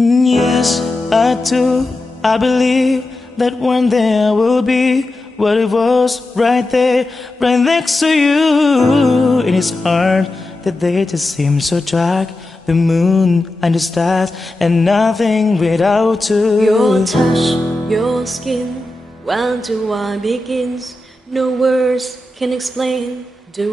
Yes, I do. I believe that one day I will be what it was right there, right next to you. It is hard that day just seems so dark. The moon and the stars, and nothing without you. Your touch, your skin, one to one begins. No words can explain the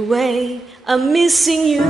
way I'm missing you.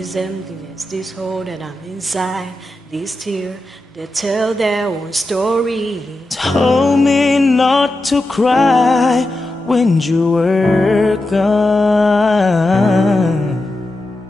This emptiness, this hole that I'm inside, these tears that tell their own story. Told me not to cry when you were gone.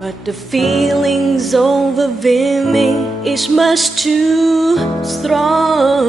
But the feelings overwhelming is much too strong.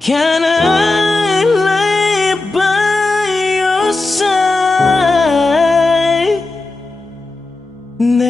Can I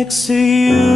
next to you?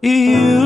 You.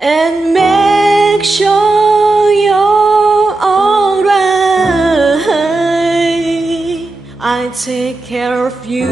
and make sure you're alright. I take care of you.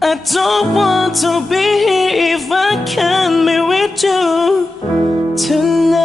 I don't want to be here if I can't be with you tonight.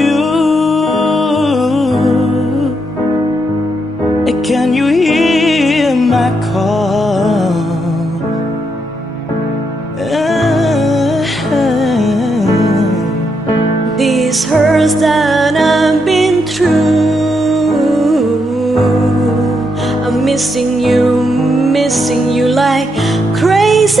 Missing you, missing you like crazy.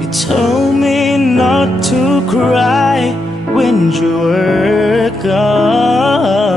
You told me not to cry when you were gone.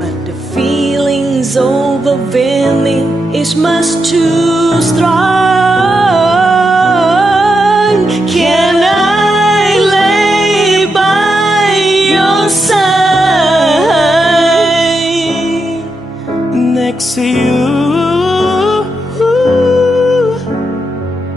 But the feelings overwhelming it's much too strong. To you,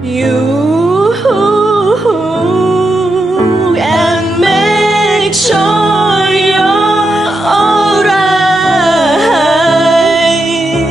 You and make sure you're alright.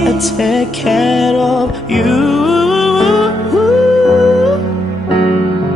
I take care of you.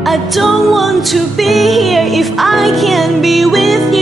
I don't want to be here if I can't be with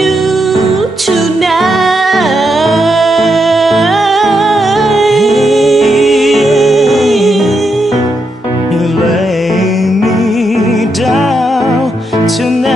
tonight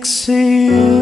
makes you